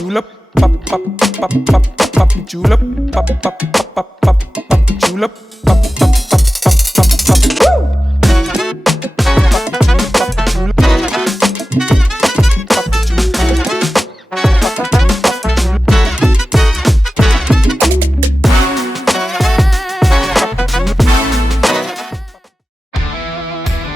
julep, julep, julep, pop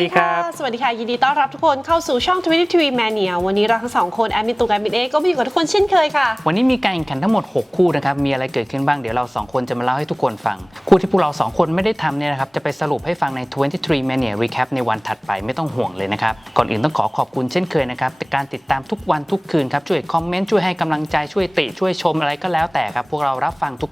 ดีครับ สวัสดีค่ะ ยินดีต้อนรับทุกคนเข้าสู่ช่อง22 Mania วันนี้เราทั้งสองคน แอดมินตุกแอดมินเอก็มาอยู่กับทุกคนเช่นเคยค่ะ วันนี้มีการแข่งขันทั้งหมด 6 คู่นะครับ มีอะไรเกิดขึ้นบ้าง เดี๋ยวเรา 2 คนจะมาเล่าให้ทุกคนฟัง คู่ที่พวกเรา 2 คนไม่ได้ทำเนี่ยนะครับ จะไปสรุปให้ฟังใน 23 Mania Recap ในวันถัดไปไม่ต้องห่วงเลยนะครับ ก่อนอื่นต้องขอขอบคุณเช่นเคยนะครับแต่การติดตามทุกวันทุกคืนครับ ช่วยคอมเมนต์ช่วยให้กำลังใจช่วยติช่วยชมอะไรก็แล้วแต่ครับพวกเรารับฟังทุก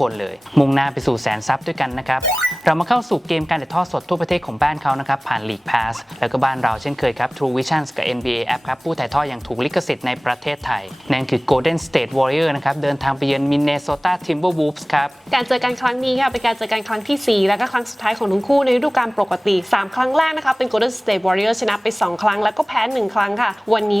คนเลย มุ่งหน้าไปสู่แสนซับด้วยกันนะครับเรามาเข้าสู่เกมการถ่ายทอดสดทั่วประเทศของบ้านเขานะครับผ่าน League Pass แล้วก็บ้านเราเช่นเคยครับ True Vision กับ NBA App ครับ ผู้ถ่ายทอดอย่างถูกลิขสิทธิ์ในประเทศไทย นั่นคือ Golden State Warrior นะครับ เดินทางไปเยือน Minnesota Timberwolves ครับ การเจอกันครั้งนี้ค่ะเป็นการเจอกันครั้งที่ 4 และก็ครั้งสุดท้ายของทั้งคู่ในฤดูกาลปกติ 3 ครั้งแรกนะคะเป็น Golden State Warriors ชนะไป 2 ครั้ง แล้วก็แพ้ 1 ครั้งค่ะ วันนี้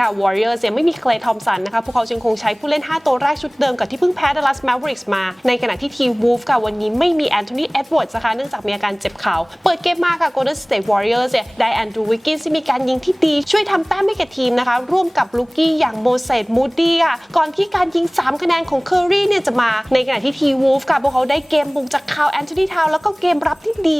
ค่ะ Warriors ยังไม่มี Clay Thompson นะคะพวกเขายังคงใช้ผู้เล่น 5 ตัวแรกชุดเดิมกับที่เพิ่งแพ้ Dallas Mavericks มา ในขณะที่ทีม Wolves ค่ะวันนี้ไม่มี Anthony Edwards นะคะเนื่องจากมีอาการเจ็บเข่าเปิดเกมมาค่ะ Golden State Warriors เนี่ยได้ Andrew Wiggins ที่มีการยิงที่ดี ช่วยทำแต้มให้แก่ทีมนะคะ ร่วมกับลูกี้อย่างโมเสสมูดี้ค่ะ ก่อนที่การยิง 3 คะแนนของเคอรี่เนี่ยจะมา ในขณะที่ทีวูฟค่ะ พวกเขาได้เกมบุกจากคาวแอนโทนีทาวแล้วก็เกมรับที่ดี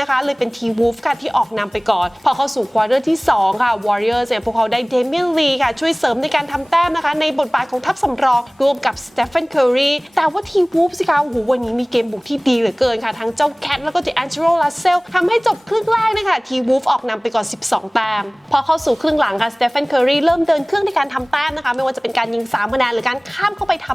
นะคะ เลยเป็นทีวูฟค่ะที่ออกนำไปก่อน พอเข้าสู่ควอเตอร์ที่ 2 ค่ะ Warriors เนี่ยพวกเขาได้เดเมียนลีค่ะช่วยเสริมในการทำแต้มนะคะ ในบทบาทของทัพสำรองร่วมกับสเตฟ a n นเคอรีแต่ว่าทีวูฟสิคะโอ้โหวันนี้มีเกมบุกที่ดีเหลือเกินค่ะทั้งเจ้าแคทแล้วก็เจแอนเจโรลาเซลทำให้จบครึ่งแรกนะคะทีวูฟออกนำไปก่อน12 แต้ม พอเข้าสู่ครึ่งหลังค่ะสเตฟ a n นเคอรีเริ่มเดินเครื่องในการทำแต้มนะคะ ไม่ว่าจะเป็นการยิง3คะแนนหรือการข้ามเข้าไปท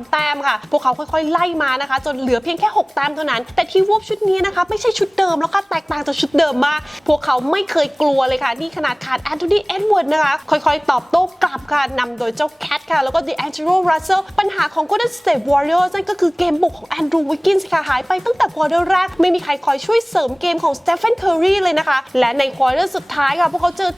ำแต้มค่ะ พวกเขาค่อยๆ ไล่มานะคะ จนเหลือเพียงแค่ 6 แต้มเท่านั้น แต่ที่วูฟชุดนี้นะคะไม่ใช่ชุดเดิมแล้วก็แตกต่างจากชุดเดิมมาก พวกเขาไม่เคยกลัวเลยค่ะนี่ขนาดขาดแอนโทนีเอ็ดเวิร์ดนะคะค่อยๆ ตอบโต้กลับค่ะนำโดยเจ้าแคทค่ะแล้วก็ดิแอนเจโรรัสเซลปัญหาของ Golden State Warriors นั่นก็คือเกมบุกของแอนดรูวิกกินส์ค่ะหายไปตั้งแต่ควอเตอร์แรกไม่มีใครคอยช่วยเสริมเกมของสเตฟ a n นเคอรีเลยนะคะและในควอเตอร์สุดท้ายค่ะพวกเขาเจอ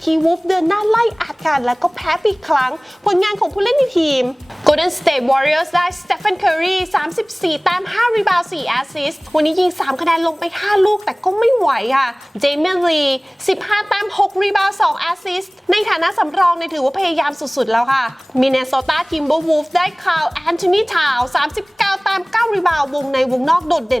ทีวูฟเดินหน้าไล่อัดกัน แล้วก็แพ้อีกครั้ง ผลงานของผู้เล่นในทีม Golden State Warriors ได้ Stephen Curry 34 แต้ม 5 รีบาวด์4แอสซิสต์วันนี้ยิง 3 คะแนนลงไป 5 ลูกแต่ก็ไม่ไหวค่ะ Damian Lee 15 แต้ม 6 รีบาวด์2แอสซิสต์ในฐานะสำรองเนี่ยถือว่าพยายามสุดๆ แล้วค่ะ Minnesota Timberwolves ได้คาวแอนโทนีทาว39แต้ ม 9 รีบาววงในวงนอกโดดเด่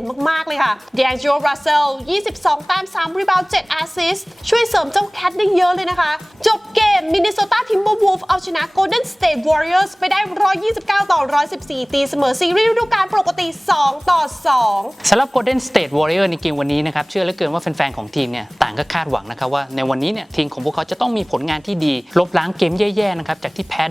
นมากๆเลยค่ะ D'Angelo Russell 22 แต้ม 3 รีบาว 7 แอสซิสช่วยเสริมเจ้าแคทได้เยอะเลยนะคะ จบเกม Minnesota Timberwolves เอาชนะ Golden State Warriors ไปได้ 129 ต่อ 114 ตีเสมอซีรีส์ฤดูกาลปกติ 2 ต่อ 2สำหรับ Golden State Warrior ในเกมวันนี้นะครับ เชื่อเหลือเกินว่าแฟนๆของทีมเนี่ยต่างก็คาดหวังนะครับว่าในวันนี้เนี่ยทีมของพวกเขาจะต้องมีผลงานที่ดีลบล้างเกมแย่ๆนะครับจากที่แพ้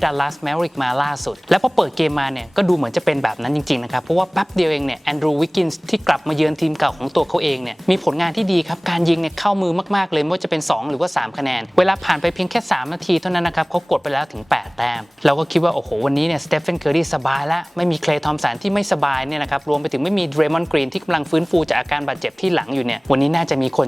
Dallas Mavericks มาล่าสุด และพอเปิดเกมมาเนี่ยก็ดูเหมือนจะเป็นแบบนั้นจริงๆนะครับราะว่าแป๊บเดียวเองเนี่ยแอนดรูวิกกินส์ที่กลับมาเยือนทีมเก่าของตัวเขาเองเนี่ยมีผลงานที่ดีครับ การยิงเนี่ยเข้ามือมากๆเลยไม่ว่าจะเป็น 2 หรือว่า 3 คะแนน เวลาผ่านไปเพียงแค่ 3 นาทีเท่านั้นนะครับเขากดไปแล้วถึง 8 แต้ม เราก็คิดว่า โอ้โห วันนี้เนี่ยสเตฟ a n นเคอรีสบายแล้วไม่มีเคลย์ทอมสันที่ไม่สบายเนี่ยนะครับรวมไปถึงไม่มีเดรมอนกรีนที่กำลังฟื้นฟูจากอาการบาดเจ็บที่หลังอยู่เนี่ยวันนี้น่าจะมีคน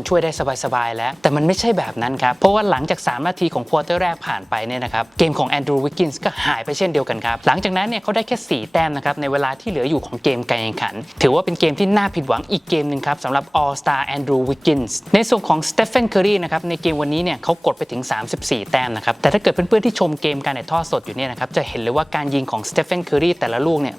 ช่วยได้สบายๆแล้ว แต่มันไม่ใช่แบบนั้นครับเพราะว่าหลังจาก 3 นาทีของควอเตอร์แรกผ่านไปเนี่ยนะครับเกมของแอนดรูวิกกินส์ก็หายไปเช่นเดียวกันครับหลังจากนั้นเนี่ยเขาได้แค่ 4 แต้มนะครับในเวลาที่เหลืออยู่ของเกมการแข่งขัน ถือว่าเป็นเกมที่น่าผิดหวังอีกเกมหนึ่งครับสำหรับ All Star Andrew Wiggins ในส่วนของ Stephen Curry นะครับในเกมวันนี้เนี่ยเขากดไปถึง 34 แต้มนะครับแต่ถ้าเกิดเพื่อนๆที่ชมเกมการถ่ายทอดสดอยู่เนี่ยนะครับจะเห็นเลยว่าการยิงของ Stephen Curry แต่ละลูกเนี่ย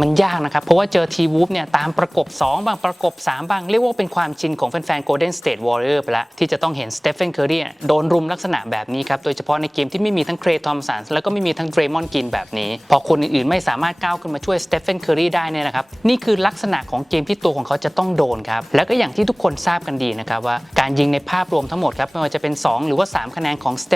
มันยากนะครับเพราะว่าเจอทีวูฟเนี่ยตามประกบ 2 บ้างประกบ 3 บ้าง เรียกว่าเป็นความชินของแฟนๆ Golden State Warrior ไปแล้วที่จะต้องเห็น Stephen Curry โดนรุมลักษณะแบบนี้ครับโดยเฉพาะในเกมที่ไม่มีทั้งเครย์ทอมสันแล้วก็ไม่มีทั้งเดรมอนกินแบบนี้ พอคนอื่นๆไม่สามารถก้าวขึ้นมาช่วย Stephen Curry ได้เนี่ยนะครับนี่คือลักษณะของเกมที่ตัวของเขาจะต้องโดนครับ แล้วก็อย่างที่ทุกคนทราบกันดีนะครับว่าการยิงในภาพรวมทั้งหมดครับไม่ว่าจะเป็น 2 หรือว่า 3 คะแนนของสเต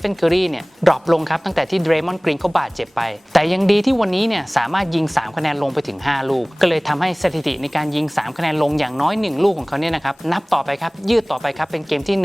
ฟ e นเคอรีเนี่ยดรอปลงครับตั้งแต่ที่เดรมอนกรีนเขาบาดเจ็บไป แต่ยังดีที่วันนี้เนี่ยสามารถยิง 3 คะแนนลงไปถึง 5 ลูก ก็เลยทำให้สถิติในการยิง 3 คะแนนลงอย่างน้อย 1 ลูกของเขาเนี่ยนะครับนับต่อไปครับยืดต่อไปครับเป็นเกมที่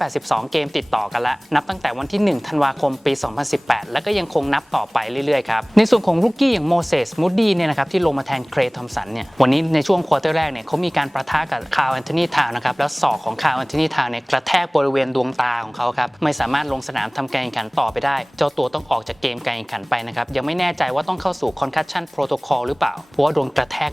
182 เกมติดต่อกันละนับตั้งแต่วันที่ 1 ธันวาคมปี 2018 แล้วก็ยังคงนับต่อไปเรื่อยๆครับในส่วนของรุกกี้อย่างโมเสสมูดดี้เนี่ยนะครับที่ลงมาแทนเครทอมสันเนี่ยวันนี้ในช่วงควอเตอร์แรกเนี่ยเขามีการประทะกับคาร์แอนโทนีทาวนะครับแล้วศอกของคาร์แอนโทนีทาวเนี่ยกระแทกบริเวณดวงตาของเขาครับไม่สามารถลงสนามทำการแข่งขันต่อไปได้ เจ้าตัวต้องออกจากเกมการแข่งขันไปนะครับยังไม่แน่ใจว่าต้องเข้าสู่ concussion protocol หรือเปล่าเพราะว่าโดนกระแทก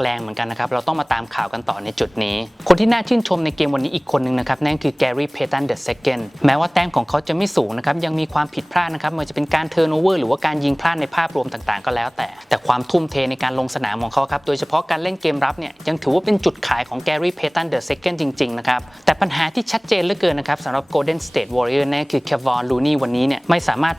แรงเหมือนกันนะครับเราต้องมาตามข่าวกันต่อในจุดนี้ คนที่น่าชื่นชมในเกมวันนี้อีกคนหนึ่งนะครับนั่นคือแกรี่เพตันเดอะเซคันแม้ว่าแต้มของเขาจะไม่สูงนะครับยังมีความผิดพลาดนะครับไม่ว่าจะเป็นการเทิร์นโอเวอร์หรือว่าการยิงพลาดในภาพรวมต่างๆ ก็แล้วแต่ แต่ความทุ่มเทในการลงสนามของเขาครับโดยเฉพาะการเล่นเกมรับเนี่ยยังถือว่าเป็นจุดขายของแกรี่เพตันเดอะเซคันจริง ๆ นะครับ แต่ปัญหาที่ชัดเจนเหลือเกินนะครับสำหรับ Golden State Warrior นั่นคือเควอนลูนี่วันนี้เนี่ยไม่สามารถ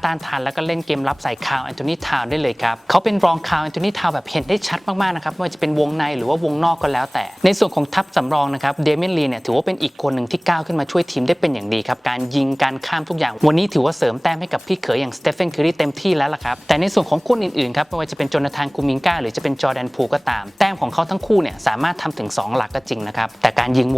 ต้านทานแล้วก็เล่นเกมรับใส่คาร์ลแอนโทนีทาวได้เลยครับเขาเป็นรองคาร์ลแอนโทนีทาวแบบเห็นได้ชัดมากๆนะครับไม่ว่าจะเป็นวงในหรือว่าวงนอกก็แล้วแต่ ในส่วนของทัพสำรองนะครับเดเมนลีเนี่ยถือว่าเป็นอีกคนหนึ่งที่ก้าวขึ้นมาช่วยทีมได้เป็นอย่างดีครับการยิงการข้ามทุกอย่าง วันนี้ถือว่าเสริมแต้มให้กับพี่เขยอย่างสเตฟ e นค r รีเต็มที่แล้วล่ะครับแต่ในส่วนของคนอื่นๆครับไม่ว่าจะเป็นโจนาธานกูมิงกาหรือจะเป็นจอแดนพูก็ตามแต้มของเขาทั้งคู่เนี่ยสามารถทำถึง 2 หลักก็จริงนะครับ แต่การยิงว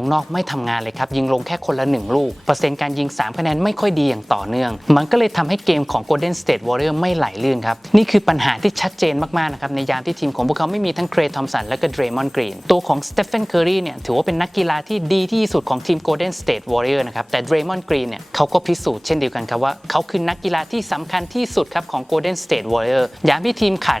งนอกไม่ทำงานเลยครับ ยิงลงแค่คนละ 1 ลูก เปอร์เซ็นต์การยิง 3 คะแนนไม่ค่อยดีอย่างต่อเนื่อง มันก็เลยทำให้เกมของ Golden State Warrior ไม่ไหลลื่นครับ นี่คือปัญหาที่ชัดเจนมากๆนะครับในยามที่ทีมของพวกเขาไม่มีทั้งเครย์ทอมสันและก็เดรมอนกรีนตัวของสเตฟ e นเคอรีเนี่ยถือว่าเป็นนักกีฬาที่ดีที่สุดของทีม Golden State Warrior นะครับแต่เดรมอนกรีนเนี่ยเขาก็พิสูจน์เช่นเดียวกันครับว่าเขาคือนักกีฬาที่สำคัญที่สุดครับของ Golden State Warrior ยามที่ทีมขาด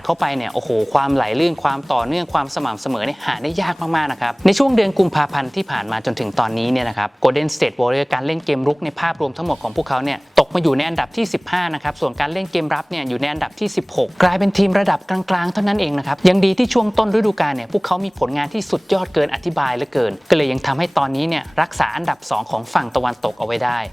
เข้าไปเนี่ยโอ้โหความไหลลื่นความต่อเนื่องความสม่ำเสมอเนี่ยหาได้ยากมากๆนะครับในช่วงเดือนกุมภาพันธ์ที่ผ่านมาจนถึงตอนนี้เนี่ยนะครับ Golden State Warrior การเล่นเกมรุกในภาพรวมทั้งหมดของพวกเขาเนี่ยต มาอยู่ในอันดับที่ 15 นะครับ ส่วนการเล่นเกมรับเนี่ยอยู่ในอันดับที่ 16 กลายเป็นทีมระดับกลางๆ เท่านั้นเองนะครับ ยังดีที่ช่วงต้นฤดูกาลเนี่ยพวกเขามีผลงานที่สุดยอดเกินอธิบายเหลือเกิน ก็เลยยังทำให้ตอนนี้เนี่ยรักษาอันดับ 2 ของฝั่งตะวันตกเอาไว้ได้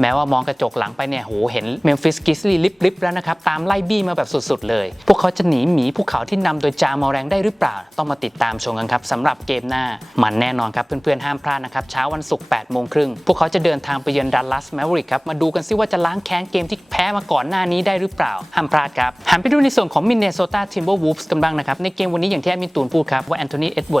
แม้ว่ามองกระจกหลังไปเนี่ยโหเห็นเมมฟิสกิสลีลิบๆแล้วนะครับตามไล่บี้มาแบบสุดๆเลย พวกเขาจะหนีหมีภูเขาที่นำโดยจามอแรงได้หรือเปล่า ต้องมาติดตามชมกันครับสำหรับเกมหน้ามันแน่นอนครับเพื่อนๆห้ามพลาดนะครับเช้าวันศุกร์8โมงครึ่งพวกเขาจะเดินทางไปเยือนดัลลัสแมวริกครับมาดูกันซิว่าจะล้างแค้นเกมที่แพ้มาก่อนหน้านี้ได้หรือเปล่า ห้ามพลาดครับ หันไปดูในส่วนของมินเนโซตาทิมเบอร์วูฟส์กันบ้างนะครับ ในเกมวันนี้อย่างที่แอดมินตูนพูดครับ ว่าแอนโทนีเอ็ดเวิ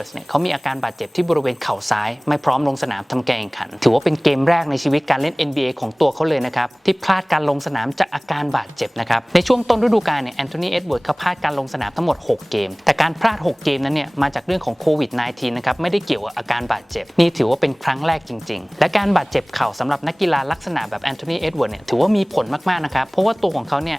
ร์ดเนี่ยเขามีอาการบาดเจ็บที่บริเวณเข่าซ้าย ไม่พร้อมลงสนามทำการแข่งขัน ถือว่าเป็นเกมแรกในชีวิตการเล่น NBA ของตัวเขาเลยนะครับที่พลาดการลงสนามจากอาการบาดเจ็บนะครับในช่วงต้นฤดูกาลเนี่ยแอนโทนีเอ็ดเวิร์ดเขาพลาดการลงสนามทั้งหมด 6 เกม แต่การพลาด 6 เกมนั้นเนี่ยมาจากเรื่องของโควิด -19 นะครับไม่ได้เกี่ยวกับอาการบาดเจ็บ นี่ถือว่าเป็นครั้งแรกจริง ๆ และการบาดเจ็บเข่าสำหรับนักกีฬาลักษณะแบบแอนโทนีเอ็ดเวิร์ดเนี่ยถือว่ามีผลมากๆนะครับ เพราะว่าตัวของเขาเนี่ย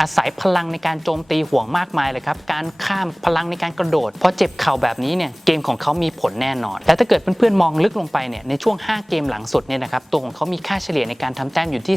อาศัยพลังในการโจมตีห่วงมากมายเลยครับ การข้ามพลังในการกระโดดพอเจ็บเข่าแบบนี้เนี่ยเกมของเขามีผลแน่นอน และถ้าเกิดเพื่อนๆมองลึกลงไปเนี่ยในช่วง 5 เกมหลังสุดเนี่ยนะครับตัวของเขามีค่าเฉลี่ยในการทำแต้มอยู่ที่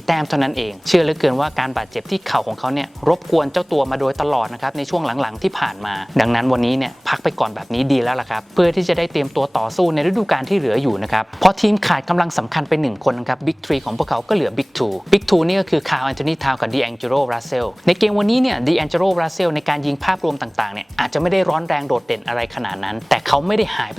10.4 แต้มเท่านั้นเอง เชื่อเหลือเกินว่าการบาดเจ็บที่เข่าของเขาเนี่ยรบกวนเจ้าตัวมาโดยตลอดนะครับในช่วงหลังๆที่ผ่านมา ดังนั้นวันนี้เนี่ยพักไปก่อนแบบนี้ดีแล้วล่ะครับเพื่อที่จะได้เตรียมตัวต่อสู้ในฤดูกาลที่เหลืออยู่นะครับเพราะทีมขาดกำลังสำคัญไปหนึ่งคนนะครับบิ๊กทรีของพวกเขาก็เหลือบิ๊กทูบิ๊กทูนี่ก็คือคาร์ลแอนโทนีทาวกับดีแองเจโรรัสเซลในเกมวันนี้เนี่ยดีแองเจโรรัสเซลในการยิงภาพรวมต่างๆเนี่ยอาจจะไม่ได้ร้อนแรงโดดเด่นอะไรขนาดนั้น แต่เขาไม่ได้หายไป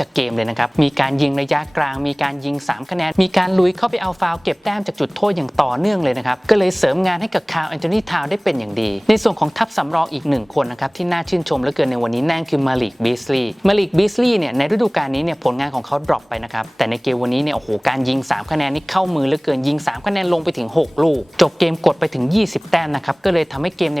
จากเกมเลยนะครับ มีการยิงระยะกลาง มีการยิง 3 คะแนน มีการลุยเข้าไปเอาฟาวล์เก็บแต้มจากจุดโทษอย่างต่อเนื่องเลยนะครับ ก็เลยเสริมงานให้กับคาร์ลแอนโทนีทาวได้เป็นอย่างดี ในส่วนของทัพสำรองอีกหนึ่งคนนะครับที่น่าชื่นชมเหลือเกินในวันนี้นั่นคือมาลิกบิสลีย์มาลิกบิสลีย์เนี่ยในฤดูกาลนี้เนี่ยผลงานของเขาดรอปไปนะครับแต่ในเกมวันนี้เนี่ยโอ้โหการยิง 3 คะแนนนี่เข้ามือเหลือเกินยิง 3 คะแนนลงไปถึง 6 ลูกจบเกมกดไปถึง 20 แต้มนะครับก็เลยทำให้เกมใน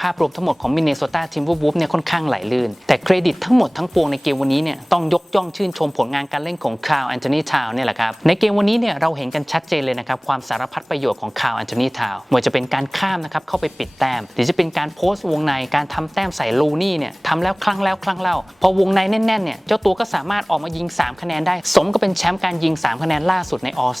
ภาพรวมทั้งหมดของมินเนโซตาทิมเบอร์วูฟเนี่ยค่อนข้างไหลลื่น แต่เครดิตทั้งหมดทั้งปวงในเกมวันนี้เนี่ยต้องยกย่องชื่นชมผลงานการเล่นของคาร์ลแอนโทนีทาวเนี่ยแหละครับในเกมวันนี้เนี่ยเราเห็นกันชัดเจนเลยนะครับความสารพัดประโยชน์ของคาร์ลแอนโทนีทาวไม่ว่าจะเป็นการข้ามนะครับเข้าไปปิดแต้มหรือจะเป็นการโพสต์วงในการทำแต้มใส่ลูนี่เนี่ยทำแล้วครั้งแล้วครั้งเล่าพอวงในแน่นๆเนี่ยเจ้าตัวก็สามารถออกมายิง 3 คะแนนได้ สมกับเป็นแชมป์การยิง 3 คะแนนล่าสุดในออส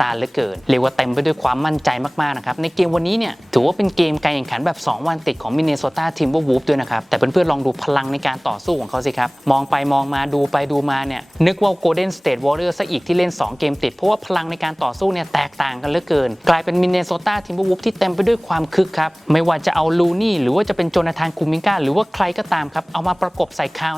ตาเหลือเกินเรียกว่าเต็มไปด้วยความมั่นใจมากๆนะครับในเกมวันนี้เนี่ยถือว่าเป็นเกมการแข่งขันแบบ 2 วันติดของมินเนโซตาทิมเบอร์วูฟด้วยนะครับ แต่เพื่อนๆลองดูพลังในการต่อสู้ของเขาสิครับ มองไปมองมาดูไปดูมาเนี่ยนึกว่า Golden State Warriors ซะอีกที่เล่น 2 เกมติด เพราะว่าพลังในการต่อสู้เนี่ยแตกต่างกันเหลือเกิน กลายเป็นมินเนโซตาทิมเบอร์วูฟที่เต็มไปด้วยความคึกครับไม่ว่าจะเอาลูนี่หรือว่าจะเป็นโจนาธานคูมิงกาหรือว่าใครก็ตามครับเอามาประกบใส่คาว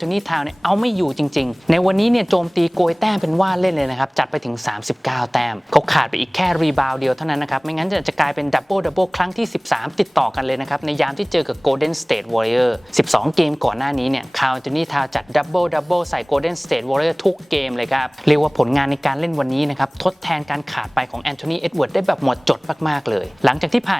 จนี่ทาวเนี่ยเอาไม่อยู่จริง ๆ ในวันนี้เนี่ยโจมตีโกยแต้มเป็นว่าเล่นเลยนะครับจัดไปถึง 39 แต้มเขาขาดไปอีกแค่รีบาวเดียวเท่านั้นนะครับไม่งั้นจะจะกลายเป็นดับเบิลดับเบิลครั้งที่ 13 ติดต่อกันเลยนะครับ ในยามที่เจอกับ Golden State Warrior 12 เกมก่อนหน้านี้เนี่ยคาวจนี่ทาวจัดดับเบิลดับเบิลใส่ Golden State Warrior ทุกเกมเลยครับ เรียกว่าผลงานในการเล่นวันนี้นะครับ ทดแทนการขาดไปของแอนโทนีเอ็ดเวิร์ดได้แบบหมดจดมาก ๆ เลย หลังจากที่ผ่า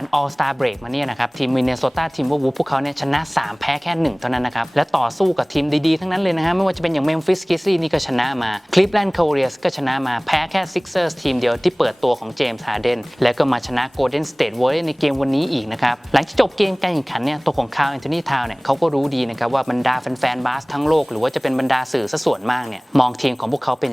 น All Star Break มาเนี่ยนะครับทีมมินเนโซตาทีมวูฟพวกเขาเนี่ยชนะ 3 แพ้แค่ 1 เท่านั้นนะครับและต่อสู้กับทีมดีๆทั้งนั้นเลยนะฮะไม่ว่าจะเป็นอย่าง Memphis Grizzlies นี่ก็ชนะมา Cleveland Cavaliers ก็ชนะมาแพ้แค่ Sixers ทีมเดียวที่เปิดตัวของเจมส์ฮาร์เดนแล้วก็มาชนะ Golden State Warriors ในเกมวันนี้อีกนะครับ หลังจากจบเกมการแข่งขันเนี่ยตัวของคาร์แอนโทนีทาวเนี่ยเขาก็รู้ดีนะครับว่าบรรดาแฟนๆบาสทั้งโลก หรือว่าจะเป็นบรรดาสื่อซะส่วนมากเนี่ยมองทีมของพวกเขาเป็น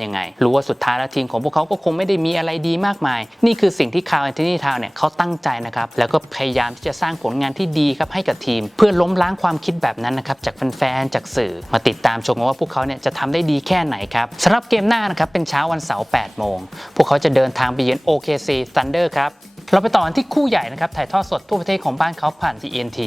ยังไง รู้ว่าสุดท้ายแล้วทีมของพวกเขาก็คงไม่ได้มีอะไรดีมากมาย นี่คือสิ่งที่คาร์แอนโทนีทาวเนี่ยเขาตั้งใจนะครับแล้วก็พยายามที่จะสร้างผลงานที่ดีครับให้กับทีม เพื่อล้มล้างความคิดแบบนั้นนะครับจากแฟนๆจากสื่อมาติดตามชมว่าพวกเขาเนี่ยจะทำได้ดีแค่ไหนครับสำหรับเกมหน้านะครับเป็นเช้าวันเสาร์8โมงพวกเขาจะเดินทางไปเยือน OKC Thunder ครับ เราไปต่อกันที่คู่ใหญ่นะครับ ถ่ายทอดสดทั่วประเทศของบ้านเขาผ่าน TNT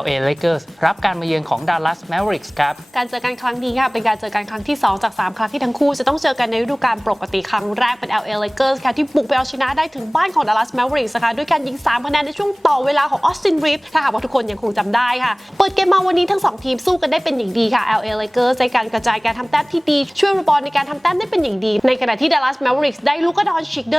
LA Lakers รับการมาเยือนของ Dallas Mavericks ครับการเจอกันครั้งนี้ค่ะเป็นการเจอกันครั้งที่ 2 จาก 3 ครั้งที่ทั้งคู่จะต้องเจอกันในฤดูกาลปกติครั้งแรกเป็น LA Lakers ค่ะที่บุกไปเอาชนะได้ถึงบ้านของ Dallas Mavericks นะคะด้วยการยิง3คะแนนในช่วงต่อเวลาของ Austin Reeves ถ้าหากว่าทุกคนยังคงจำได้ค่ะเปิดเกมมาวันนี้ทั้ง 2 ทีมสู้กันได้เป็นอย่างดีค่ะ LA Lakers ในการกระจายการทำแต้มที่ดี ช่วยรีบอลในการทำแต้มได้เป็นอย่างดี ในขณะที่ Dallas Mavericks ได้ลูกกระดอนฉีกเดิ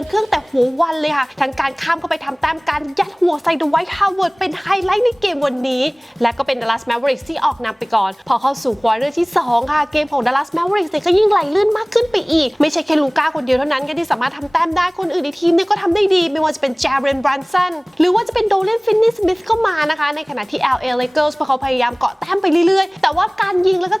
นเครื่องแต่หัววันเลยค่ะทั้งการข้ามเข้าไปทำแต้มการยัดหัวใส่ดไวท์ฮาวเวิร์ดเป็นไฮไลท์ในเกมวันนี้ และก็เป็น Dallas Mavericks ที่ออกนำไปก่อน พอเข้าสู่ควอเตอร์ที่ 2 ค่ะ เกมของ Dallas Mavericks เนี่ยก็ยิ่งไหลลื่นมากขึ้นไปอีก ไม่ใช่แค่ลูก้าคนเดียวเท่านั้นที่สามารถทำแต้มได้คนอื่นในทีมเนี่ยก็ทำได้ดี ไม่ว่าจะเป็น Jaren Brunson หรือว่าจะเป็น Dorian Finney-Smith ก็มานะคะ ในขณะที่ LA Lakers พวกเขาพยายามเกาะแต้มไปเรื่อยๆ แต่ว่าการยิงแล้วก็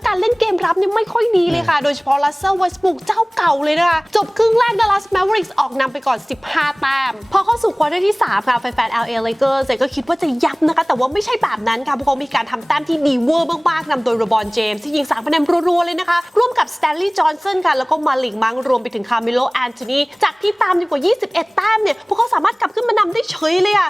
การเล่นเกมรับเนี่ยไม่ค่อยดีเลยค่ะ โดยเฉพาะ Russell Westbrook เจ้าเก่าเลยนะคะ จบครึ่งแรก Dallas Mavericks ออกนำไปก่อน 15 แต้ม พอเข้าสู่ควอเตอร์ที่ 3 ค่ะ แฟนๆ LA Lakers เนี่ยก็คิดว่าจะยับนะคะ แต่ว่าไม่ใช่แบบนั้นค่ะพวกเขามีการทำแต้มที่ดีเวอร์มากๆนำโดยโรบอนเจมส์ที่ยิง3คะแนนรัวๆ เลยนะคะ ร่วมกับสแตนลีย์จอห์นสันค่ะ แล้วก็มาลิกมังรวมไปถึงคาร์เมโลแอนโทนีจากที่ตามอยู่กว่า 21 แต้มเนี่ย พวกเขาสามารถกลับขึ้นมานำได้เฉยเลยอะ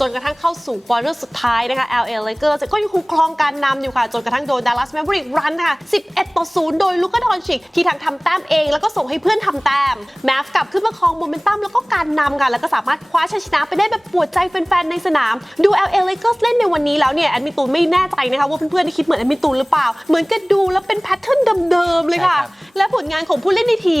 จนกระทั่งเข้าสู่ควอเตอร์สุดท้ายนะคะ LA Lakers ก็ยังคงครองการนำอยู่ค่ะจนกระทั่งโดน Dallas Mavericks รันค่ะ 11 ต่อ 0 โดยลูกาดอนชิกที่ทั้งทำแต้มเอง แล้วก็ส่งให้เพื่อนทำแต้มแมฟกลับขึ้นมาครองโมเมนตัมแล้วก็การนำค่ะแล้วก็สามารถคว้าชัยชนะไปได้แบบปวดใจแฟนๆในสนาม ดู LA Lakers เล่นในวันนี้แล้วเนี่ยแอดมินตูนไม่แน่ใจนะคะว่าเพื่อนๆได้คิดเหมือนแอดมินตูนหรือเปล่า เหมือนกับดูแล้วเป็นแพทเทิร์นเดิมๆเลยค่ะใช่ครับและผลงานของผู้เล่นในที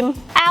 ม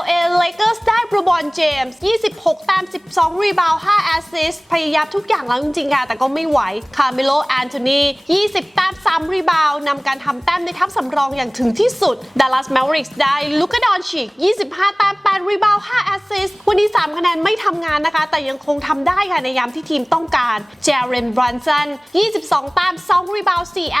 LA Lakers ได้บรูบอนเจมส์26 แต้ม 12 รีบาวด์5แอสซิสต์พยายามทุกอย่างแล้วจริงๆค่ะ แต่ก็ไม่ไหว คาร์เมโลแอนโทนี20 แต้ม 3 รีบาวด์นำการทำแต้มในทัพสำรองอย่างถึงที่สุด Dallas Mavericks ได้ลูกาดอนชิก 25 แต้ม 8 รีบาวด์5แอสซิสต์วันนี้ 3 คะแนนไม่ทำงานนะคะ แต่ยังคงทำได้ค่ะในยามที่ทีมต้องการ Jaren Brunson 22ต้ม2 รีบาวด์ 4 แอ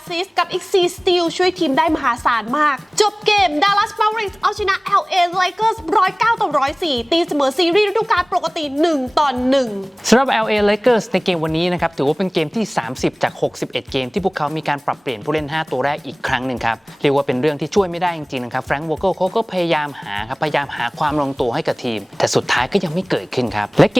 สซิสต์กับอีก 4 สตีลช่วยทีมได้มหาศาลมาก จบเกม Dallas Mavericks เอาชนะ LA Lakers 109 ต่อ 104 ตีเสมอซีรีส์ฤดูกาลปกติ 1 ต่อ 1สำหรับ LA Lakers ในเกมวันนี้นะครับถือว่าเป็นเกมที่ 30 จาก 61 เกมที่พวกเขามีการปรับเปลี่ยนผู้เล่น 5 ตัวแรกอีกครั้งหนึ่งครับเรียกว่าเป็นเรื่องที่ช่วยไม่ได้จริงๆนะครับแฟรงค์วอเกลเขาก็พยายามหาครับพยายามหาความลงตัวให้กับทีม แต่สุดท้ายก็ยังไม่เกิดขึ้นครับและเก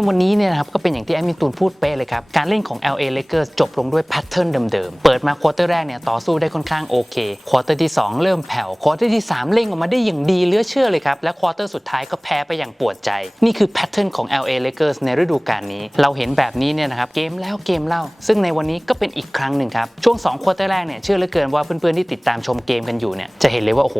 มวันนี้เนี่ยนะครับก็เป็นอย่างที่แอดมินตูนพูดเป๊ะเลยครับ การเล่นของ LA Lakers จบลงด้วยแพทเทิร์นเดิมๆ เปิดมาควอเตอร์แรกเนี่ยต่อสู้ได้ค่อนข้างโอเค ควอเตอร์ที่ 2 เริ่มแผ่ว ควอเตอร์ที่ 3 เล่งออกมาได้อย่างดีเลือเชื่อเลยครับ และควอเตอร์สุดท้ายก็แพ้ไปอย่างปวดใจ นี่คือแพทเทิร์นของ LA Lakers ในฤดูกาลนี้ เราเห็นแบบนี้เนี่ยนะครับเกมแล้วเกมเล่า ซึ่งในวันนี้ก็เป็นอีกครั้งหนึ่งครับ ช่วง2ควอเตอร์แรกเนี่ยเชื่อเหลือเกินว่าเพื่อนๆที่ติดตามชมเกมกันอยู่เนี่ยจะเห็นเลยว่าโอ้โห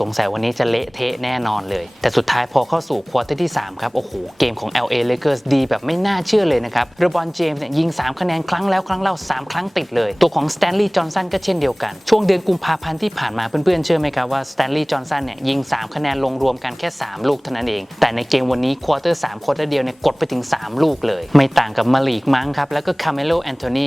สงสัยวันนี้จะเละเทะแน่นอนเลย แต่สุดท้ายพอเข้าสู่ควอเตอร์ที่3ครับโอ้โหเกมของ LA Lakers ดีแบบไม่น่าเชื่อเลยนะครับเรบอนเจมส์เนี่ยยิง 3 คะแนนครั้งแล้วครั้งเล่า 3 ครั้งติดเลย ตัวของสแตนลีย์จอห์นสันก็เช่นเดียวกัน ช่วงเดือนกุมภาพันธ์ที่ผ่านมาเพื่อนๆเชื่อไหมครับว่าสแตนลีย์จอห์นสันเนี่ยยิง 3 คะแนนลงรวมกันแค่ 3 ลูกเท่านั้นเอง แต่ในเกมวันนี้ควอเตอร์3ควอเตอร์เดียวเนี่ยกดไปถึง 3 ลูกเลย ไม่ต่างกับมาลีกมั้งครับแล้วก็คาเมโลแอนโทนี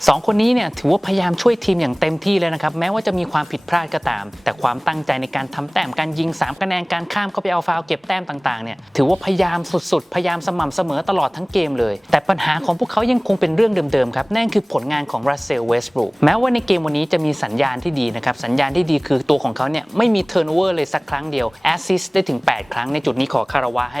สองคนนี้เนี่ยถือว่าพยายามช่วยทีมอย่างเต็มที่เลยนะครับแม้ว่าจะมีความผิดพลาดก็ตาม แต่ความตั้งใจในการทำแต้มการยิง 3 คะแนนการข้ามเข้าไปเอาฟาวเก็บแต้มต่างๆเนี่ยถือว่าพยายามสุดๆ พยายามสม่ำเสมอตลอดทั้งเกมเลย แต่ปัญญหาของพวกเขายังคงเป็นเรื่องเดิมๆครับนั่นคือผลงานของรัสเซลเวสบรูกแม้ว่าในเกมวันนี้จะมีสัญญาณที่ดีนะครับสัญญาณที่ดีคือตัวของเขาเนี่ยไม่มีเทิร์นเวอร์เลยสักครั้งเดียวแอสซิสได้ถึง 8 ครั้งในจุดนี้ขอคารวะให้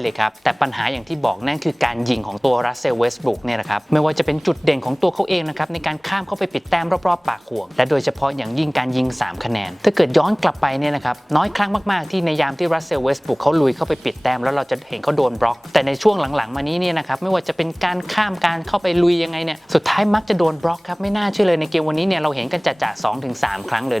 เลยครับแต่ปัญหาอย่างที่บอกนั่นคือการยิงของตัวรัสเซลเวสบรูกเนี่ยนะครับไม่ว่าจะเป็นจุดเด่นของตัวเขาเองนะครับในการข้ามเข้าไปปิดแต้มรอบๆปากห่วงและโดยเฉพาะอย่างยิ่งการยิง 3 คะแนน ถ้าเกิดย้อนกลับไปเนี่ยนะครับน้อยครั้งมากๆที่ในยามที่รัสเซลเวสบรูกเขาลุยเข้าไปปิดแต้มแล้วเราจะเห็นเขาโดนบล็อก แต่ในช่วงหลังๆมานี้เนี่ยนะครับไม่ว่าจะเป็นการข้ามการเข้าไปลุยยังไงเนี่ยสุดท้ายมักจะโดนบล็อกครับไม่น่าเชื่อเลยในเกมวันนี้เนี่ยเราเห็นกันจัดจ่าสองถึงสามครั้งเลย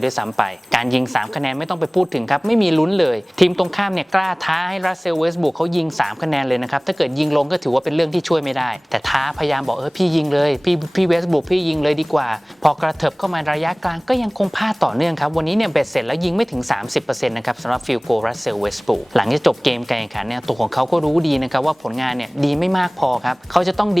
ด้วยซ้ำไป การยิง 3 คะแนนไม่ต้องไปพูดถึงครับไม่มีลุ้นเลย ทีมตรงข้ามเนี่ยกล้าท้าให้รัสเซลเวสบรูกเขายิง 3 คะแนนเลยนะครับถ้าเกิดยิงลงก็ถือว่าเป็นเรื่องที่ช่วยไม่ได้ แต่ท้าพยายามบอกเออพี่ยิงเลยพี่พี่เวสบรูกพี่ยิงเลยดีกว่า พอกระเถิบเข้ามาระยะกลางก็ยังคงพลาดต่อเนื่องครับวันนี้เนี่ยเบ็ดเสร็จแล้วยิงไม่ถึง 30%นะครับสำหรับฟิลโกรัสเซลเวสบรูกหลังจากจบเกมการแข่งขันเนี่ยตัวของเขาก็รู้ดีนะครับว่าผลงานเนี่ยดีไม่มากพอครับเขาจะต้องด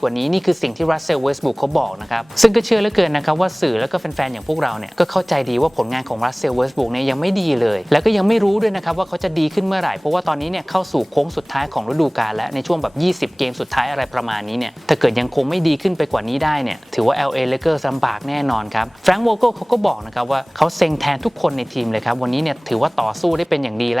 กว่านี้นี่คือสิ่งที่รัสเซลเวสบรูกเขาบอกนะครับซึ่งก็เชื่อเหลือเกินนะครับว่าสื่อแล้วก็แฟนๆอย่างพวกเราเนี่ยก็เข้าใจดีว่าผลงานของรัสเซลเวสบรูกเนี่ยยังไม่ดีเลย แล้วก็ยังไม่รู้ด้วยนะครับว่าเขาจะดีขึ้นเมื่อไหร่เพราะว่าตอนนี้เนี่ยเข้าสู่โค้งสุดท้ายของฤดูกาลและในช่วงแบบ 20 เกมสุดท้ายอะไรประมาณนี้เนี่ยถ้าเกิดยังคงไม่ดีขึ้นไปกว่านี้ได้เนี่ยถือว่า LA Lakers ลำบากแน่นอนครับแฟรงค์วอลโกเขาก็บอกนะครับว่าเขาเซ็งแทนทุกคนในทีมเลยครับวันนี้เนี่ยถือว่าต่อสู้ได้เป็นอย่างดีแ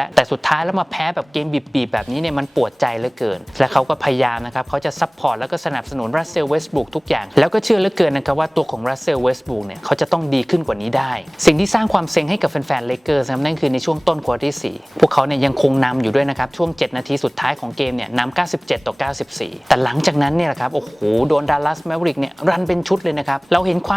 ล้ว แต่สุดท้ายแล้วมาแพ้แบบเกมบีบๆแบบนี้เนี่ยมันปวดใจเหลือเกิน และเขาก็พยายามนะครับเขาจะซัพพอร์ตแล้วก็สนับสนุนรัสเซลเวสบรูกทุกอย่าง แล้วก็เชื่อเหลือเกินนะครับว่าตัวของรัสเซลเวสบรูกเนี่ยเขาจะต้องดีขึ้นกว่านี้ได้ สิ่งที่สร้างความเซ็งให้กับแฟนๆเลเกอร์นะครับนั่นคือในช่วงต้นควอเตอร์ที่สี่พวกเขาเนี่ยยังคงนำอยู่ด้วยนะครับช่วง 7 นาทีสุดท้ายของเกมเนี่ยนำ97 ต่อ 94 แต่หลังจากนั้นเนี่ยแหละครับโอ้โหโดนดัลลัสแมวริกเนี่ยรันเป็นชุดเลยนะครับเราเห็นควา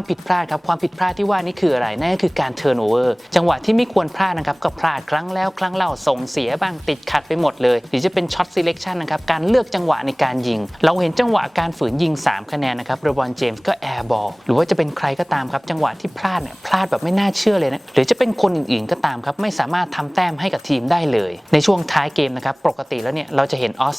มผิดพลาดครับความผิดพลาดที่ว่านี่คืออะไรนั่นก็คือการเทิร์นโอเวอร์จังหวะที่ไม่ควรพลาดนะครับก็พลาดครั้งแล้วครั้งเล่าส่งเสียบ้างติดขัดไปหมดเลย หรือจะเป็นช็อตซีเลคชันนะครับการเลือกจังหวะในการยิง เราเห็นจังหวะการฝืนยิง 3 คะแนนนะครับเรบอนเจมส์ก็แอร์บอลหรือว่าจะเป็นใครก็ตามครับจังหวะที่พลาดเนี่ยพลาดแบบไม่น่าเชื่อเลยนะหรือจะเป็นคนอื่นๆก็ตามครับไม่สามารถทำแต้มให้กับทีมได้เลย ในช่วงท้ายเกมนะครับปกติแล้วเนี่ยเราจะเห็นออส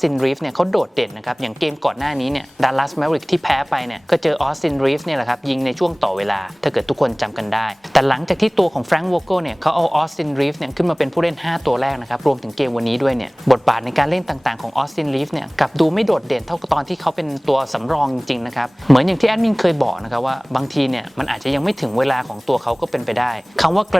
ตินรีฟเนี่ยเขาโดดเด่นนะครับอย่างเกมก่อนหน้านี้เนี่ยดัลลัสแมริกที่แพ้ไปเนี่ยก็เจอออสตินรีฟเนี่ยแหละครับยิงในช่วงต่อเวลา ถ้าเกิดทุกคนจำกันได้ แต่หลังจากที่ตัวของแฟรงค์วอลโกเนี่ยเขาเอาออสตินรีฟเนี่ยขึ้นมาเป็นผู้เล่น 5 ตัวแรกนะครับรวมถึงเกมวันนี้ด้วยเนี่ยบทบาทในการเล่นต่างๆของออสตินรีฟเนี่ยกลับดูไม่โดดเด่นเท่ากับตอนที่เขาเป็นตัวสำรองจริงๆนะครับ เหมือนอย่างที่แอดมินเคยบอกนะครับว่าบางทีเนี่ยมันอาจจะยังไม่ถึงเวลาของตัวเขาก็เป็นไปได้คำว่ากร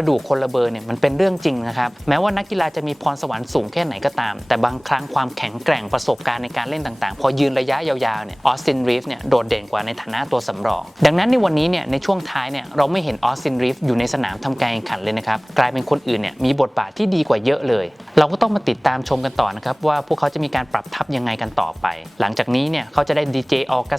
ะดูกคนละเบอร์เนี่ยมันเป็นเรื่องจริงนะครับ แม้ว่านักกีฬาจะมีพรสวรรค์สูงแค่ไหนก็ตาม แต่บางครั้งความแข็งแกร่งประสบการณ์ในการเล่นต่างๆ พอยืนระยะยาวๆเนี่ยออสตินรีฟเนี่ยโดดเด่นกว่าในฐานะตัวสำรอง ดังนั้นในวันนี้เนี่ยในช่วงท้ายเนี่ยเราไม่เห็นออสตินรีฟอยู่ในสนามทำการแข่งขันเลยนะครับกลายเป็นคนอื่นเนี่ยมีบทบาทที่ดีกว่าเยอะเลย เราก็ต้องมาติดตามชมกันต่อนะครับว่าพวกเขาจะมีการปรับทัพยังไงกันต่อไป หลังจากนี้เนี่ยเขาจะได้ดีเจออกั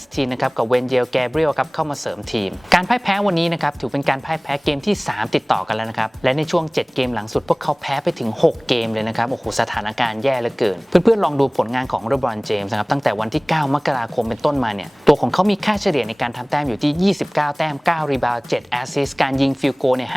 สตินนะครับกับเวนเจลแกเบรียลครับเข้ามาเสริมทีม การพ่ายแพ้วันนี้นะครับถือเป็นการพ่ายแพ้เกมที่ 3 ติดต่อกันแล้วนะครับและในช่วง 7 เกมหลังสุดพวกเขาแพ้ไปถึง 6 เกมเลยนะครับโอ้โหสถานการณ์แย่เหลือเกิน เพื่อนๆลองดูผลงานของเรบรอนเจมส์นะครับตั้งแต่วันที่ 9 มกราคมเป็นต้นมาเนี่ยตัวของเขามีค่าเฉลี่ยในการทำแต้มอยู่ที่ 29 แต้ม 9 รีบาวด์7แอสซิสการยิงฟิลโกเนี่ย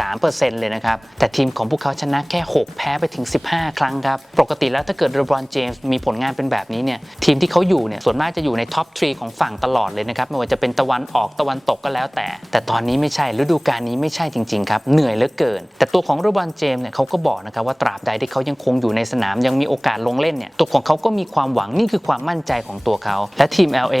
53%เลยนะครับแต่ทีมของพวกเขาชนะแค่ 6 แพ้ไปถึง 15 ครั้งครับปกติแล้วถ้าเกิดเรบรอนเจมส์มีผลงานเป็นแบบนี้เนี่ยทีมที่เขาอยู่เนี่ยส่วนมากจะอยู่ในท็อปทรีของฝั่งตลอดเลยนะครับไม่ว่าจะเป็นตะวันออกตะวันตกก็แล้วแต่ แต่ตอนนี้ไม่ใช่ฤดูกาลนี้ไม่ใช่จริงๆครับเหนื่อยเหลือเกิน แต่ตัวของเรบรอนเจมส์เนี่ยเขาก็บอกนะครับว่าตราบใดที่เขายังคงอยู่ในสนามยังมีโอกาสลงเล่นเนี่ยตัวของเขาก็มีความหวังนี่คือความมั่นใจของตัวเขา และทีม LA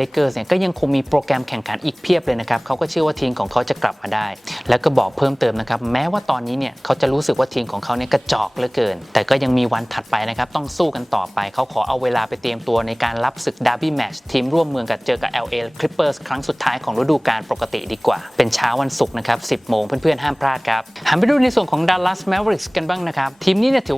Lakers เนี่ยก็ยังคงมีโปรแกรมแข่งขันอีกเพียบเลยนะครับเขาก็เชื่อว่าทีมของเขาจะกลับมาได้ แล้วก็บอกเพิ่มเติมนะครับแม้ว่าตอนนี้เนี่ยเขาจะรู้สึกว่าทีมของเขาเนี่ยกระจอกเหลือเกิน แต่ก็ยังมีวันถัดไปนะครับต้องสู้กันต่อไปเขาขอเอาเวลาไปเตรียมตัวในการรับศึกดาร์บี้แมชทีมร่วมเมืองกับเจอกับ LA Clippers ครั้งสุดท้ายของฤดูกาลปกติดีกว่า เป็นเช้าวันศุกร์นะครับ 10 โมงเพื่อนๆ ห้ามพลาดครับหันไปดูในส่วนของ Dallas Mavericks กันบ้างนะครับ ทีมนี้เนี่ยถือ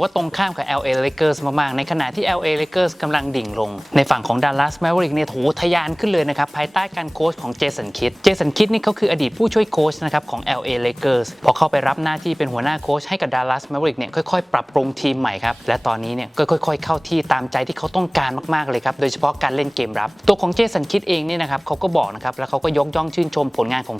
ว่าตรงข้ามกับ LA Lakers มากๆ ในขณะที่ LA Lakers กำลังดิ่งลง ในฝั่งของ Dallas Mavericks เนี่ยโหทะยานขึ้นเลยนะครับภายใต้การโค้ชของเจสันคิดเจสันคิดนี่เขาคืออดีตผู้ช่วยโค้ชนะครับของ LA Lakers พอเข้าไปรับหน้าที่เป็นหัวหน้าโค้ชให้กับ Dallas Mavericks เนี่ยค่อยๆ ปรับปรุงทีมใหม่ครับและตอนนี้เนี่ยก็ค่อย ๆ เข้าที่ตามใจที่เขาต้องการมากๆเลยครับโดยเฉพาะการเล่นเกมรับตัวของเจสันคิดเองเนี่ยนะครับเขาก็บอกนะครับแล้วเขาก็ยกย่องชื่นชมผลงานของ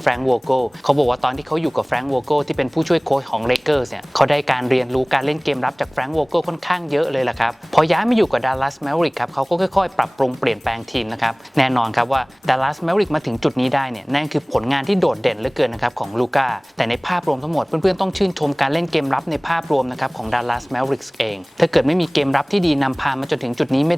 แฟรงค์วอโกเขาบอกว่าตอนที่เขาอยู่กับแฟรงค์วอโกที่เป็นผู้ช่วยโค้ชของ Lakers เนี่ยเขาได้การเรียนรู้การเล่นเกมรับจากแฟรงค์วอโกค่อนข้างเยอะเลยแหละครับพอย้ายมาอยู่กับ Dallas Mavericks ครับเขาก็ค่อยๆ ปรับปรุงเปลี่ยนแปลงทีมนะครับแน่นอนครับว่า Dallas Mavericks มาถึงจุดนี้ได้เนี่ยนั่นคือผลงานที่โดดเด่นเหลือเกินนะครับของลูก้าแต่ในภาพรวมทั้งหมดเพื่อนๆต้องชื่นชมการเล่นเกมรับในภาพรวมนะครับของ Dallas Mavericks เอง ถ้าเกิดไม่มีเกมรับที่ดีนำพามาจนถึงจุดนี้ไม่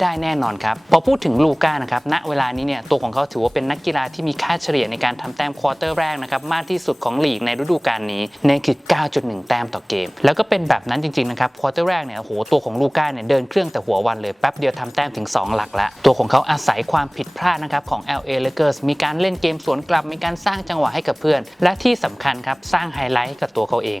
ได้แน่นอนครับพอพูดถึงลูก้านะครับณเวลานี้เนี่ยตัวของเขาถือว่าเป็นนักกีฬาที่มีค่าเฉลี่ยในการทำแต้มควอเตอร์แรกนะครับมากที่สุดของลีกในฤดูกาลนี้นั่นคือ 9.1 แต้มต่อเกม แล้วก็เป็นแบบนั้นจริงๆนะครับควอเตอร์แรกเนี่ยโอ้โหตัวของลูก้าเนี่ยเดินเครื่องแต่หัววันเลยแป๊บเดียวทำแต้มถึง 2 หลักล้วตัวของเขาอาศัยความผิดพลาดนะครับของ LA Lakers มีการเล่นเกมสวนกลับมีการสร้างจังหวะให้กับเพื่อน และที่สำคัญครับสร้างไฮไลท์ให้กับตัวเขาเอง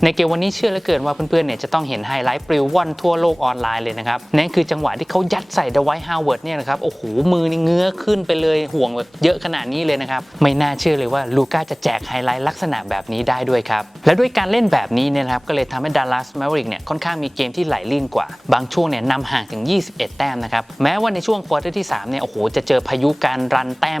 ในเกมวันนี้เชื่อเหลือเกินว่าเพื่อนๆเนี่ยจะต้องเห็นไฮไลท์ปลิวว่อนทั่วโลกออนไลน์เลยนะครับนั่นคือจังหวะที่เขายัดใส่เดวายฮาวเวิร์ดเนี่ยนะครับโอ้โหมือนี่เงื้อขึ้นึ้นไปเลยห่วงแบบเยอะขนาดนี้เลยนะครับ ไม่น่าเชื่อเลยว่าลูก้าจะแจกไฮไลท์ลักษณะแบบนี้ได้ด้วยครับ และด้วยการเล่นแบบนี้เนี่ยนะครับก็เลยทำให้ดัลลัสแมวริกเนี่ยค่อนข้างมีเกมที่ไหลลื่นกว่า บางช่วงเนี่ยนำห่างถึง 21 แต้มนะครับแม้ว่าในช่วงควอเตอร์ที่3เนี่ยโอ้โหจะเจอพายุการรันแต้ม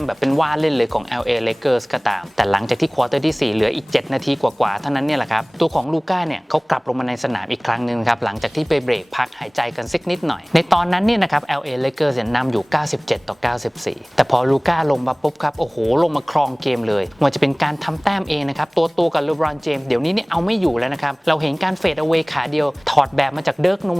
แบบเป็นว่าเล่นเลยของ LA Lakers ก็ตาม แต่หลังจากที่ควอเตอร์ที่ 4 เหลืออีก 7 นาทีกว่าๆเท่านั้นเนี่ยแหละครับตัวของลูก้าเนี่ยเขากลับลงมาในสนามอีกครั้งหนึ่งครับหลังจากที่ไปเบรกพักหายใจกันสักนิดหน่อย ในตอนนั้นเนี่ยนะครับ LA Lakers เนี่ยนำอยู่ 97 ต่อ 94แต่พอลูก้าลงมาปุ๊บครับ โอ้โห ลงมาครองเกมเลยไว่าจะเป็นการทำแต้มเองนะครับ ตัวตัวกับเลบรอนเจมส์เดี๋ยวนี้เนี่ยเอาไม่อยู่แล้วนะครับ เราเห็นการเฟดเอาไว้ขาเดียว ถอดแบบมาจากเดิร์กโน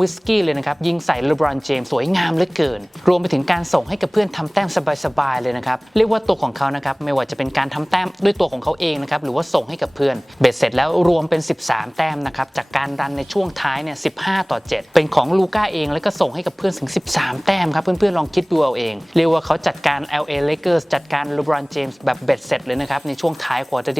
วิสกี้เลยนะครับ ยิงใส่เลบรอนเจมส์สวยงามเหลือเกิน รวมไปถึงการส่งให้กับเพื่อนทำแต้มสบายๆเลยนะครับ เรียกว่าตัวของเขานะครับไม่ว่าจะเป็นการทำแต้มด้วยตัวของเขาเองนะครับหรือว่าส่งให้กับเพื่อนเบ็ดเสร็จแล้วรวมเป็น 13 แต้มนะครับจากการรันในช่วงท้ายเนี่ย15 ต่อ 7 เป็นของลูก้าเองแล้วก็ส่งให้กับเพื่อนถึง 13 แต้มครับเพื่อนๆลองคิดดูเอาเองเรียกว่าเขาจัดการ LA Lakers จัดการเลบรอนเจมส์แบบเบ็ดเสร็จเลยนะครับ ในช่วงท้ายควอเตอร์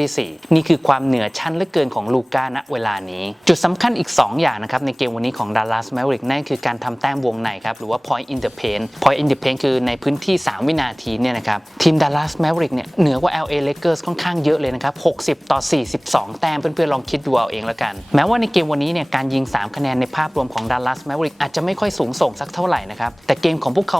ที่ 4 นี่คือความเหนือชั้นเหลือเกินของลูก้าณเวลานี้ จุดสำคัญอีก 2 อย่างนะครับ ในเกมวันนี้ของ Dallas Maverick นั่นคือการทำแต้มวงในครับ หรือว่า point in the paint point in the paint คือในพื้นที่ 3 วินาทีเนี่ยนะครับ ทีม Dallas Maverick เนี่ยเหนือกว่า LA Lakers ค่อนข้างเยอะเลยนะครับ 60 ต่อ 42 แต้มเพื่อนๆลองคิดดูเอาเองแล้วกัน แม้ว่าในเกมวันนี้เนี่ยการยิง 3 คะแนนในภาพรวมของ Dallas Maverick อาจจะไม่ค่อยสูงส่งสักเท่าไหร่นะครับแต่เกมของพวกเขา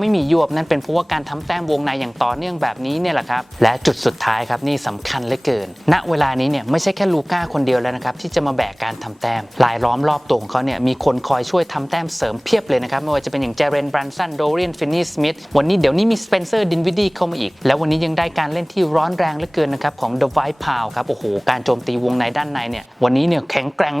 ไม่มียวบนั่นเป็นเพราะว่าการทำแต้มวงงในอย่างต่อเนื่องแบบนี้เนี่ยแหละครับ และจุดสุดท้ายครับนี่สำคัญเหลือเกิน ณ เวลานี้เนี่ยไม่ใช่แค่ลูก้าคนเดียวแล้วนะครับที่จะมาแบกการทำแต้มลายล้อมรอบตัวของเขาเนี่ยมีคนคอยช่วยทำแต้มเสริมเพียบเลยนะครับไม่ว่าจะเป็นอย่างเจเรนบรันสันโดเรียนฟินนี่สมิธวันนี้เดี๋ยวนี้มีสเปนเซอร์ดินวิดีเข้ามาอีก แล้ววันนี้ยังได้การเล่นที่ร้อนแรงเหลือเกินนะครับของเดอะไวท์พาวครับโอ้โหการโจมตีวงในด้านในเนี่ยวันนี้เนี่ยแข็งแกร่งเ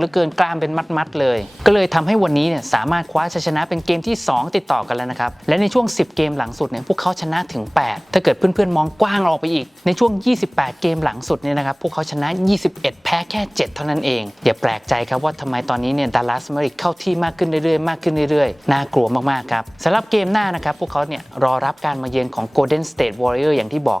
หลือเกินกล้ามเป็นมัดๆเลย ก็เลยทำให้วันนี้เนี่ยสามารถคว้าชัยชนะเป็นเกมที่ 2 ติดต่อกันแล้วนะครับและในช่วง 10 เกมหลังสุดเนี่ยพวกเขาชนะถึง8 ถ้าเกิดเพื่อนๆมองกว้างออกไปอีก ในช่วง 28 เกมหลังสุดเนี่ยนะครับพวกเขาชนะ 21 แพ้แค่ 7 เท่านั้นเอง อย่าแปลกใจครับว่าทำไมตอนนี้เนี่ยดัลลัสมาริกเข้าที่มากขึ้นเรื่อยๆมากขึ้นเรื่อยๆ น่ากลัวมากๆครับสำหรับเกมหน้านะครับพวกเขาเนี่ยรอรับการมาเยือนของ Golden State Warrior อย่างที่บอก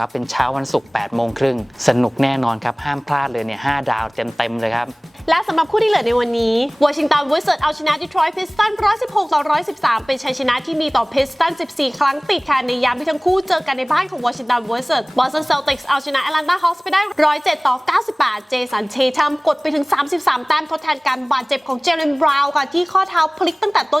ครับเป็นเช้าวันศุกร์8โมงครึ่งสนุกแน่นอนครับห้ามพลาดเลยเนี่ย5ดาวเต็มๆเลยครับและสำหรับคู่ที่เหลือในวันนี้วอชิงตันวิสเซ r ร์เอาชนะดีทรอยต์พิสตัน116 ต่อ 113 เป็นชัยชนะที่มีต่อพิสตัน 14 ครั้งติดค่ะในยามที่ทั้งคู่เจอกันในบ้านของวอชิงตันเวิสเซ r ร์บอสตันเซลติกส์เอาชนะแอตแลนตาฮอสไปได้ 107 ต่อ 98 เจสันเททัมกดไปถึง 33 แต้มทดแทนการบาดเจ็บของเจเรนบราวน์ค่ะ ที่ข้อเท้าพลิกตั้งแต่ต้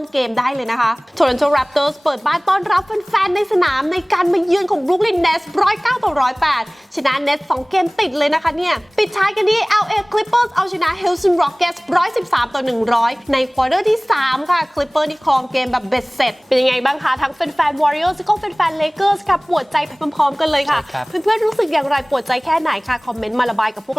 นเกมได้เลยนะคะโทรอนโตแรปเตอร์สเปิดบ้านต้อนรับแฟนๆในสนามในการมาเยือนของบรุกลินเนส109ต่อ108 ชนะเนส2เกมติดเลยนะคะเนี่ยปิดท้ายกันที่ LA Clippers เอาชนะ Houston Rockets 113 ต่อ 100 ในควอเตอร์ที่ 3 ค่ะ Clippers นี่ครองเกมแบบเบ็ดเสร็จ เป็นยังไงบ้างคะ ทั้งแฟนๆ Warriors ก็แฟนๆ Lakers ค่ะปวดใจไปพร้อมๆกันเลยค่ะ ใช่ครับ เพื่อนๆรู้สึกอย่างไรปวดใจแค่ไหนค่ะคอมเมนต์มาระบายกับพวก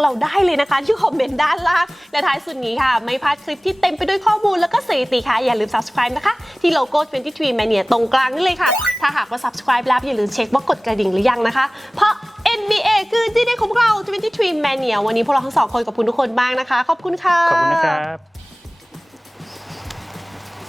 เราได้เลยนะคะ ที่คอมเมนต์ด้านล่างและท้ายสุดนี้ค่ะ ไม่พลาดคลิปที่เต็มไปด้วยข้อมูลแล้วก็สถิติค่ะ อย่าลืม subscribe นะคะ ที่โลโก้ 23 Mania ตรงกลางนี่เลยค่ะ ถ้าหากว่า subscribe แล้วอย่าลืมเช็คว่ากดกระดิ่งหรือยังนะคะ เพราะ NBA คือที่เด็ดของพวกเรา 23 Mania วันนี้พวกเราทั้งสองคนขอบคุณทุกคนมากนะคะขอบคุณค่ะ ขอบคุณนะครับ